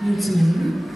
你只能。